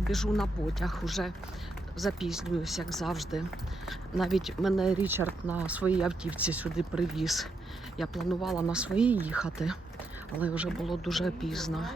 біжу на потяг, уже запізнююсь, як завжди. Навіть мене Річард на своїй автівці сюди привіз. Я планувала на своїй їхати, але вже було дуже пізно.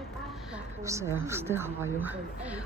Все, встигаю.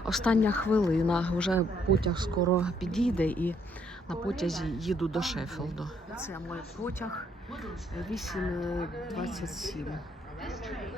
Остання хвилина. Вже потяг скоро підійде і на потязі їду до Шеффілду. Це мій потяг 8.27.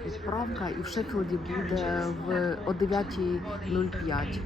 Відправка і в Шеффілді буде в о 9.05.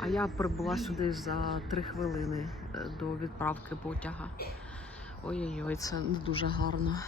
А я прибула сюди за 3 хвилини е, до відправки потяга. Ой-ой-ой, це не дуже гарно.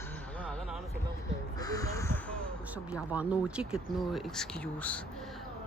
Ось об'ява no ticket, no excuse.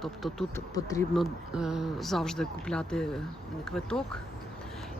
Тобто тут потрібно е, завжди купляти квиток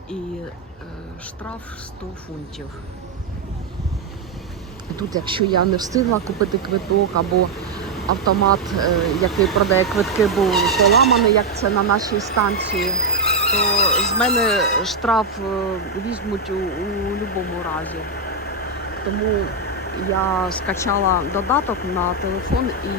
і е, штраф 100 фунтів. Тут, якщо я не встигла купити квиток або автомат, е, який продає квитки, був поламаний, як це на нашій станції, то з мене штраф е, візьмуть у, у будь-якому разі. Тому я скачала додаток на телефон і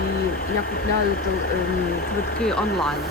я купляю ем, квитки онлайн.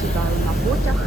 Сідаю на потяг.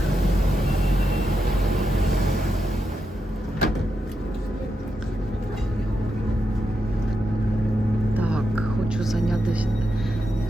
Так, хочу зайняти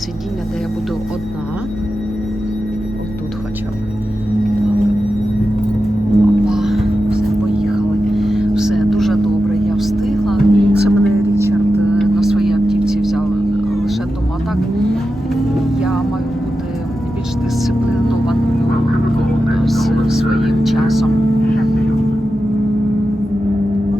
сидіння, де я буду одна.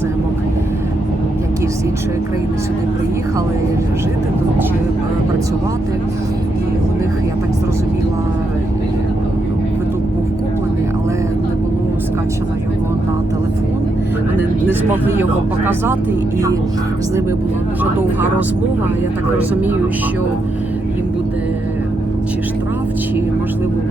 Іноземок, які з іншої країни сюди приїхали жити тут чи е, працювати. І у них, я так зрозуміла, квиток був куплений, але не було скачано його на телефон. Вони не змогли його показати, і з ними була дуже довга розмова. Я так розумію, що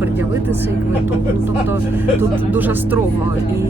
пред'явити цей квиток. Ну тобто тут дуже строго, і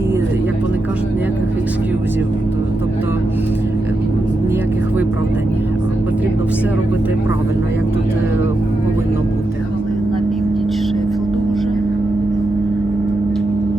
як вони кажуть, ніяких ексклюзів, тобто е, ніяких виправдань. Потрібно все робити правильно, як тут е, повинно бути. Але на північ Шеффілду вже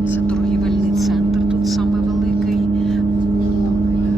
це торгівельний центр. Тут саме великий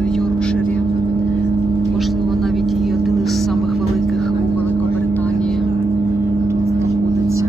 в Йоркширі. Можливо, навіть і один із самих великих у Великобританії тут знаходиться.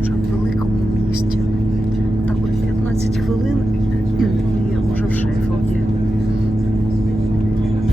Вже в великому місті. Так от 15 хвилин і вже в Шеффілді.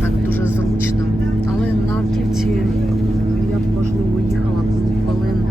Так дуже зручно. Але на автівці м, я б можливо їхала б хвилин,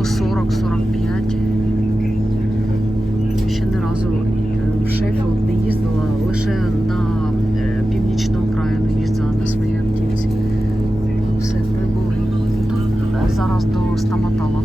можливо, 40-45. Ще не разу е, в Шеффілд не їздила, лише на е, північну окраїну їздила на своїй автівці. Все, прибули. Зараз до стоматолога.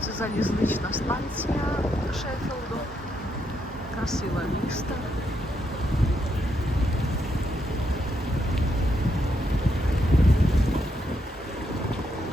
Це залізнична станція Шеффілду. Красиве місто.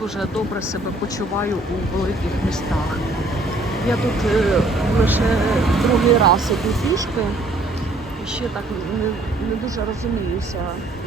Дуже добре себе почуваю у великих містах. Я тут е, лише другий раз іду пішки і ще так не, не дуже розуміюся,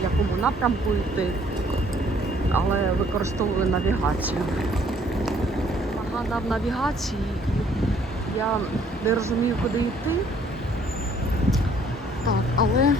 в якому напрямку йти, але використовую навігацію. Погана в навігації, я не розумію, куди йти. Так, але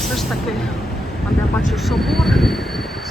все ж таки, там я бачу собор.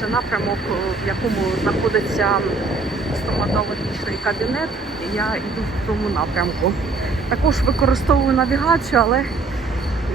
Це напрямок, в якому знаходиться стоматологічний кабінет, і я йду в тому напрямку. Також використовую навігацію, але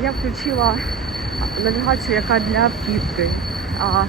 я включила навігацію, яка для автівки. А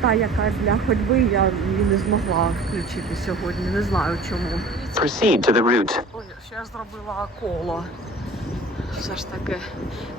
та, яка для ходьби, я її не змогла включити сьогодні. Не знаю чому. Proceed to the route. Ой, що я зробила коло. Все ж таки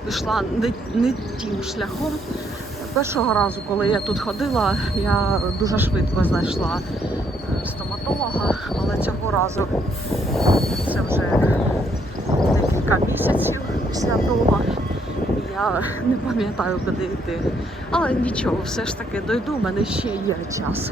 пішла не, не тим шляхом. Першого разу, коли я тут ходила, я дуже швидко знайшла е, стоматолога. але цього разу це вже декілька місяців після того. Я не пам'ятаю, куди йти. Але нічого, все ж таки дойду, у мене ще є час.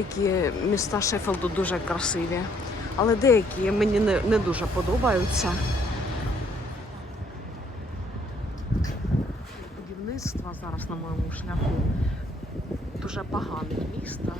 Деякі міста Шеффілду дуже красиві, але деякі мені не, не дуже подобаються. Будівництво зараз на моєму шляху дуже погане місто,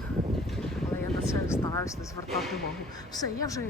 але я на це стараюсь не звертати увагу. Все, я вже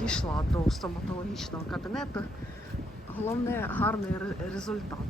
дійшла до стоматологічного кабінету. Головне гарний результат.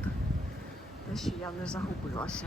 Те, що я не загубилася.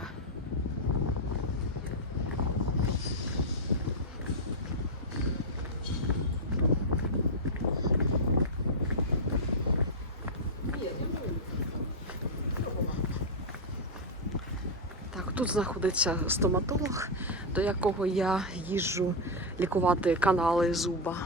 Так, тут знаходиться стоматолог, до якого я їжджу лікувати канали зуба.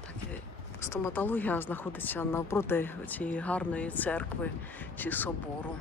Так, стоматологія знаходиться навпроти цієї гарної церкви чи собору.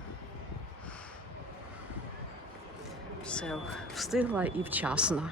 Все встигла і вчасно.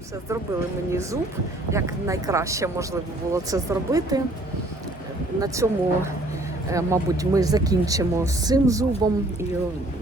Все зробили мені зуб, як найкраще можливо було це зробити. На цьому, е, мабуть, ми закінчимо з цим зубом, і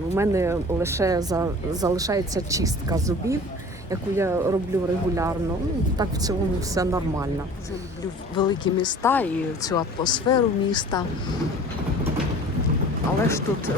у мене лише за, залишається чистка зубів, яку я роблю регулярно. Ну, так в цілому все нормально. Я люблю великі міста і цю атмосферу міста. Але ж тут е,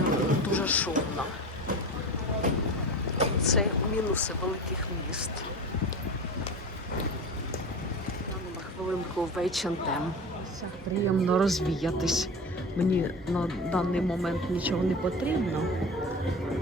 дуже шумно. Це мінуси великих міст. На хвилинку в H&M. Приємно розвіятись. Мені на даний момент нічого не потрібно,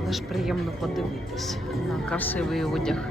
але ж приємно подивитись на красивий одяг.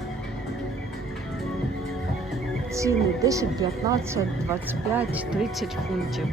Ціни 10, 15, 25, 30 фунтів.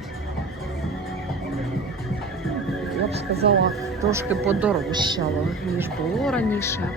Я б сказала, трошки подорожчало, ніж було раніше.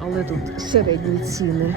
Але тут середні ціни.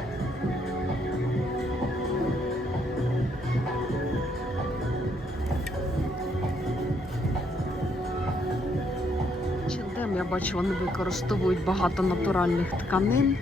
Чендем, я бачу, вони використовують багато натуральних тканин,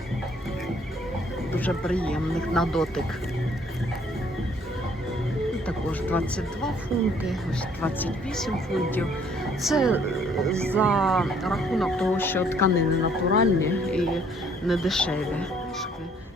дуже приємних на дотик. І також 22 фунти, ось 28 фунтів. Це за рахунок того, що тканини натуральні і не дешеві.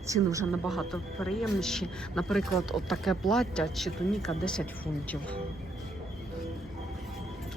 Ціни вже набагато приємніші. Наприклад, от таке плаття чи туніка 10 фунтів.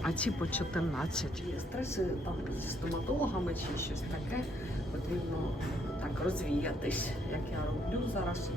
А ці по 14. Є стреси там зі стоматологами чи щось таке. Потрібно так розвіятись, як я роблю зараз.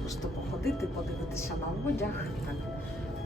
Просто походити, подивитися на одяг, так,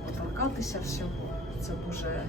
поторкатися всього. Це дуже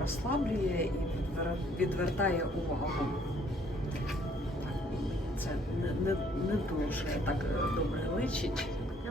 розслаблює і відвер- відвертає увагу. Це не, не, не дуже так е, добре личить.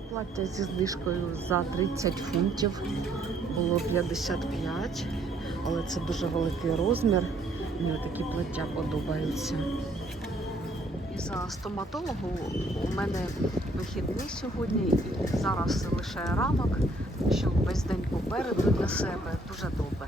Плаття зі знижкою за 30 фунтів було 55 але це дуже великий розмір. Мені такі плаття подобаються. І за стоматологу у мене вихідний сьогодні, і зараз лише ранок, що весь день попереду для себе дуже добре.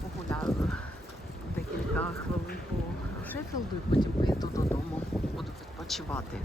Погуляю декілька хвилин по Шеффілду і потім відпочивати,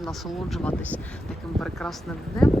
насолоджуватись таким прекрасним днем.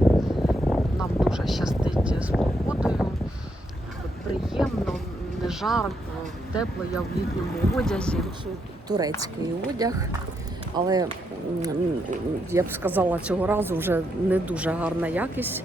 Нам дуже щастить з погодою приємно, не жарко, тепло, я в літньому одязі. Турецький одяг, але я б сказала, цього разу вже не дуже гарна якість.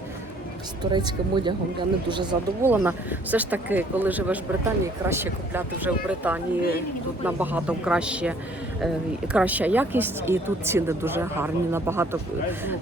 З турецьким одягом я не дуже задоволена. Все ж таки, коли живеш в Британії, краще купляти вже в Британії. Тут набагато краще, е, краща якість, і тут ціни дуже гарні. Набагато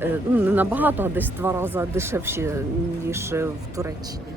е, ну не набагато, а десь два рази дешевші ніж в Туреччині.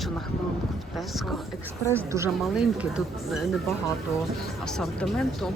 Заскочу на хвилинку в Теско. Експрес дуже маленький, тут небагато асортименту.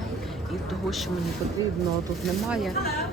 І того, що мені потрібно, тут немає.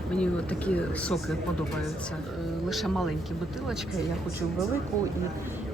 Мені такі соки подобаються. Е, Лише маленькі бутилочки, я хочу велику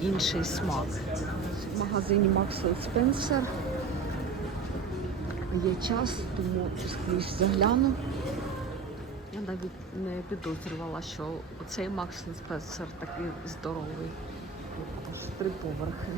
і інший смак. В магазині Max Spencer є час, тому скрізь загляну. Я навіть не підозрювала, що цей Макс Спенсер такий здоровий. Три поверхи.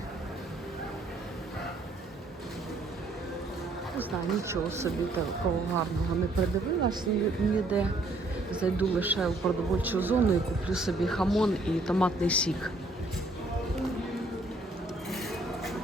Не знаю, нічого собі такого гарного не придивилась ніде. Зайду лише в продовольчу зону і куплю собі хамон і томатний сік.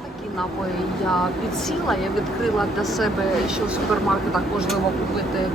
Такі напої я підсіла, я відкрила для себе, що в супермаркетах можливо купити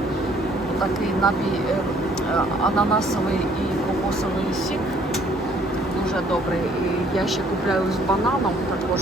такий напій е, е, ананасовий і кокосовий сік. Дуже добрий. І я ще купляю з бананом також.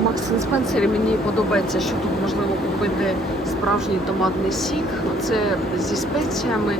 У Макс Спенсері мені подобається, що тут можливо купити справжній томатний сік. Це зі спеціями,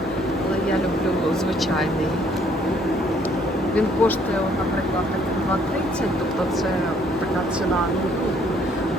але я люблю звичайний. Він коштує, наприклад, 2,30, тобто це така ціна ну,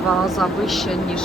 два рази вища, ніж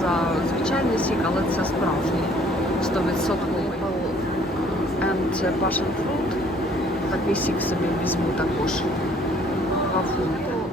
за звичайний сік, але це справжній 100% and passion fruit. Такий сік собі візьму також.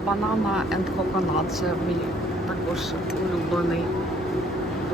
Банана and coconut. Це мій також улюблений.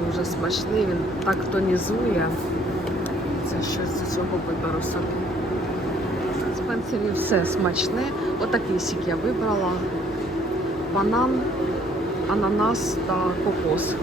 Дуже смачний. Він так тонізує. Це щось з цього виберу собі. В Спенсері все смачне. Отакий сік я вибрала. Банан, ананас та кокос.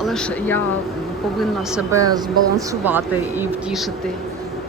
Але ж я повинна себе збалансувати і втішити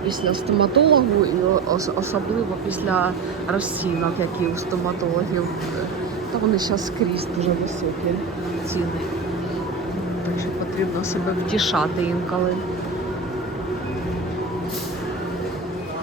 після стоматологу, і ос- особливо після розцінок, які у стоматологів. Та вони зараз скрізь дуже високі ціни. Так що потрібно себе втішати інколи.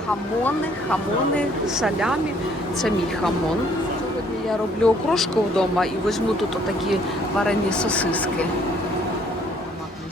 Хамони, хамони, салямі. Це мій хамон. Сьогодні я роблю окрошку вдома і візьму тут отакі варені сосиски.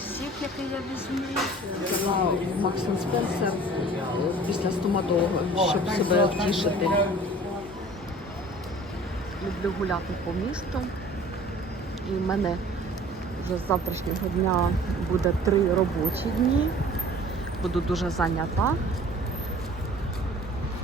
Сік, який я візьму. Взяла в Макс Спенсер після стоматолога, щоб себе втішити. Люблю гуляти по місту. І в мене вже з завтрашнього дня буде три робочі дні. Буду дуже зайнята.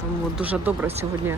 Тому дуже добре сьогодні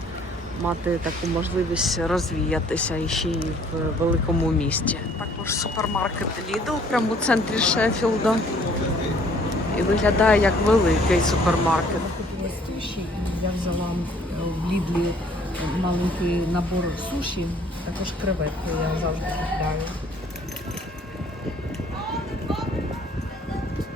мати таку можливість розвіятися і ще й в великому місті. Також супермаркет Lidl прямо у центрі Шеффілда. І виглядає як великий супермаркет. Купила суші і я взяла е, в Лідлі маленький набор суші, також креветки я завжди купляю.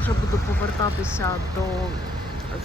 Вже буду повертатися до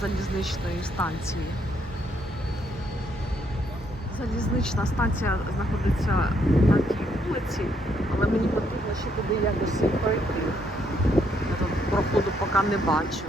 залізничної станції. Залізнична станція знаходиться на тій вулиці, але мені потрібно ще туди якось пройти. Я тут проходу поки не бачу.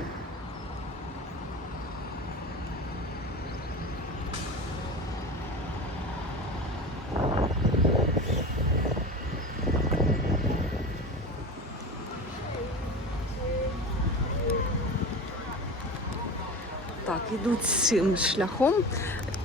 Так, ідуть цим шляхом.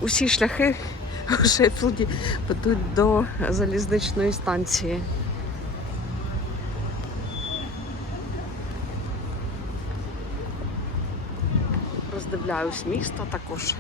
Усі шляхи у Шеффілді ведуть до залізничної станції. Роздивляюсь місто також.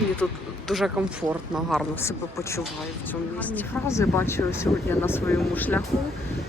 Мені тут дуже комфортно, гарно себе почуваю в цьому місці. Гарні фрази бачу сьогодні на своєму шляху.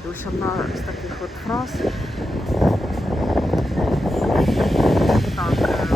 І ось одна з таких от фраз. Так, е,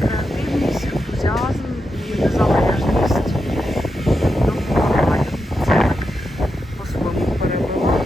креативність, ентузіазм і незалежність допомагає. Це по-своєму перевела.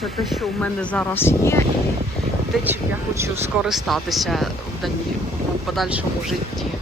Це- те, що у мене зараз є, і те, чим я хочу скористатися в далі- в подальшому житті.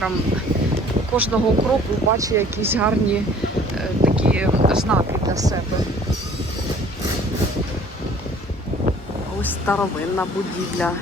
Прям кожного кроку бачу якісь гарні е, такі знаки для себе. Ось старовинна будівля.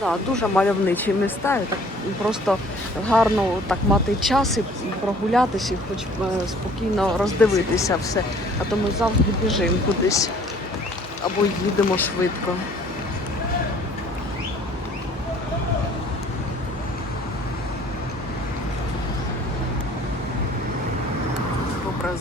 Да, дуже мальовничі міста. Так просто гарно так мати час і прогулятися, хоч е, спокійно роздивитися все. А то ми завжди біжимо кудись або їдемо швидко.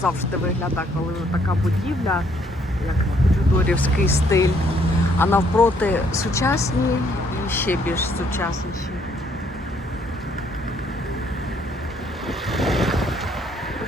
Завжди виглядає, коли така будівля, як Тюдорівський стиль, а навпроти сучасні і ще більш сучасніші.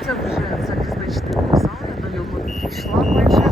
Це вже залізничний вокзал, я до нього підійшла майже.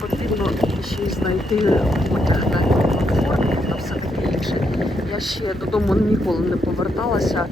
Потрібно ще й знайти потяг на платформі та все таке інше. Я ще додому ніколи не поверталася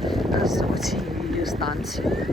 з цієї станції.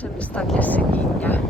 Це міста для сидіння.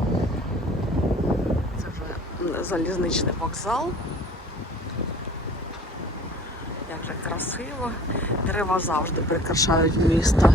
Це вже залізничний вокзал. Як же красиво. Дерева завжди прикрашають місто.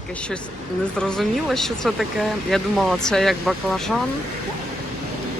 Таке щось незрозуміле, що це таке. Я думала, це як баклажан,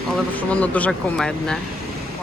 але воно дуже комедне.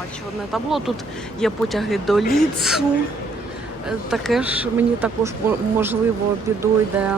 Бачу одне табло. Тут є потяги до ліцу. Е, Таке ж мені також можливо підойде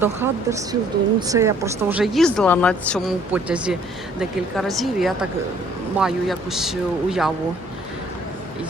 до Хаддерсфілду. Ну, це я просто вже їздила на цьому потязі декілька разів. і Я так е, маю якусь е, уяву,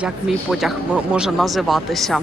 як мій потяг може називатися.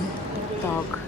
Так.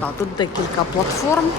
Да, тут декілька платформ.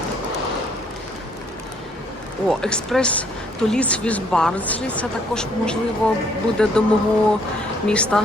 О, експрес Туліц Візбарцлі. Це також можливо буде до мого міста.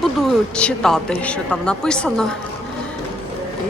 Буду читати, що там написано.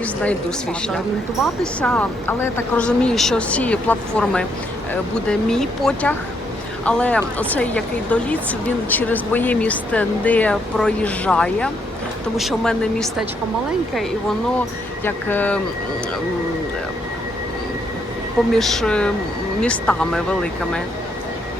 І знайду свій шлях. орієнтуватися, але я так розумію, що з цієї платформи е, буде мій потяг. Але цей який до Ліц, він через моє місце не проїжджає, тому що в мене містечко маленьке і воно як е, поміж е, містами великими.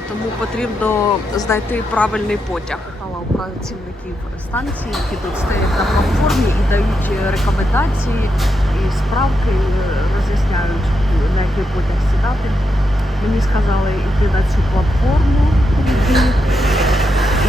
Тому потрібно знайти правильний потяг. Питала у працівників станції, які тут стоять на платформі і дають е, рекомендації і справки, е, роз'ясняють, на який потяг сідати. Мені сказали йти на цю платформу.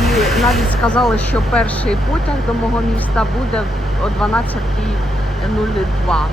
І навіть сказали, що перший потяг до мого міста буде о 12.02.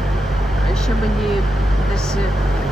Ще мені десь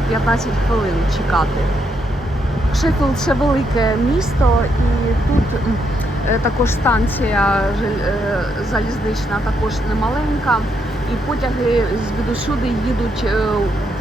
15 хвилин чекати. Шеффілд це велике місто, і тут е, також станція е, залізнична також немаленька. І потяги звідусюди їдуть е,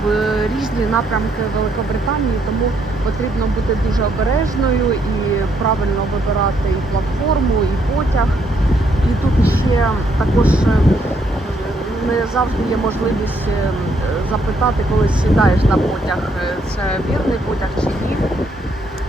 в різні напрямки Великобританії, тому потрібно бути дуже обережною і правильно вибирати і платформу, і потяг. І тут ще також не завжди є можливість е, запитати, коли сідаєш на потяг, е, це вірний потяг чи ні.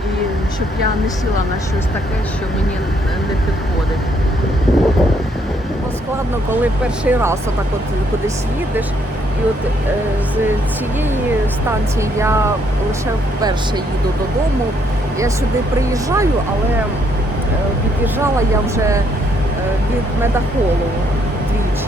І щоб я не сіла на щось таке, що мені не підходить. Складно, коли перший раз отак от кудись їдеш. І от е, з цієї станції я лише вперше їду додому. Я сюди приїжджаю, але від'їжджала я вже від медахолу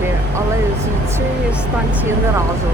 двічі, але з цієї станції не разу.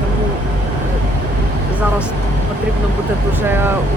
Тому е, зараз потрібно бути дуже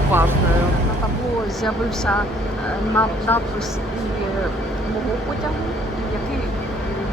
уважною. На табло з'явився е, надпис е, мого потягу, який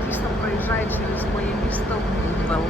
дійсно проїжджає через моє місто Гумбел.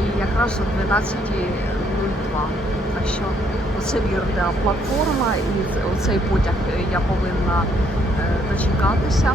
І якраз о 12.02. Так що оце вірна платформа, і оцей потяг я повинна дочекатися.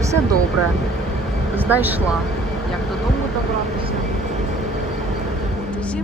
Все добре. Знайшла, як додому добратися. Потязі.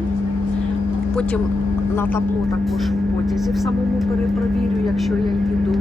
Потім на табло також в потязі в самому перепровірю, якщо я їду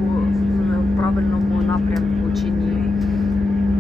в правильному напрямку чи ні.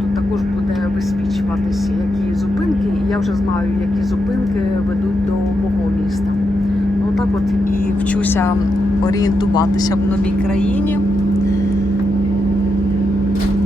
Тут також буде висвічуватися, які зупинки, я вже знаю, які зупинки ведуть до мого міста. Ну так от і вчуся орієнтуватися в новій країні.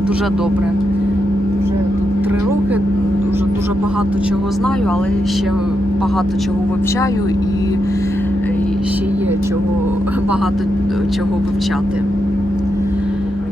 Дуже добре. Вже тут три роки, дуже дуже багато чого знаю, але ще багато чого вивчаю і, і ще є чого багато чого вивчати.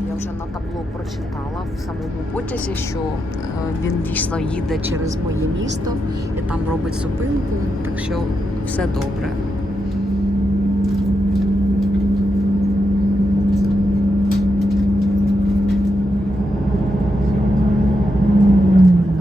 Я вже на табло прочитала в самому потязі, що е, він дійсно їде через моє місто і там робить зупинку, так що все добре.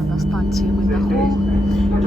На станції Медахол.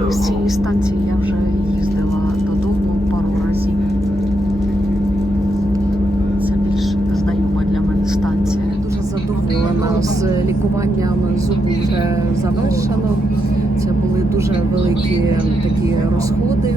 І з цієї станції я вже їздила додому пару разів. Це більш знайома для мене станція. Дуже задоволена з лікуванням зубу вже завершено. Це були дуже великі такі розходи.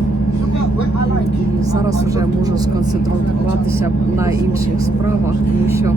І зараз вже можу сконцентруватися на інших справах, тому що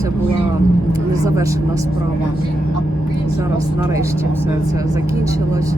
це була незавершена справа. Зараз нарешті все це закінчилось.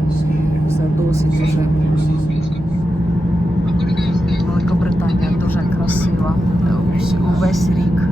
Все досить уже. Великобританія дуже красива увесь рік.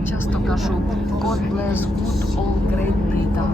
Я часто кажу God bless good all great Britain.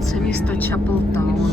Це місто Чаплтаун,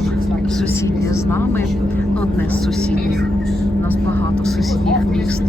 сусіднє з нами, одне з сусідніх. Нас багато сусідніх міст.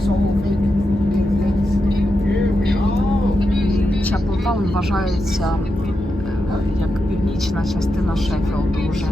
Чаплтаун вважається е, як північна частина Шеффілду вже.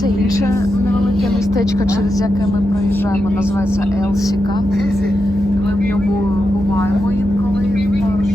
Це інше невелике містечко, через яке ми проїжджаємо, називається Елсіка. Ми в ньому буваємо інколи в парку.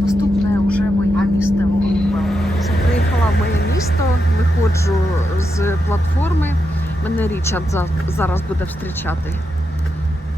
Наступне вже моє місто Гумбел. Це приїхала в моє місто, виходжу з платформи. Мене Річард зараз буде зустрічати,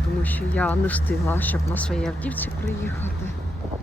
тому що я не встигла, щоб на своїй автівці приїхати.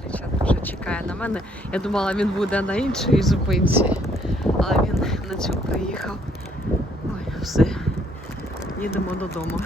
Річард вже чекає на мене. Я думала, він буде на іншій зупинці, але він на цю приїхав. Ой, все. Їдемо додому.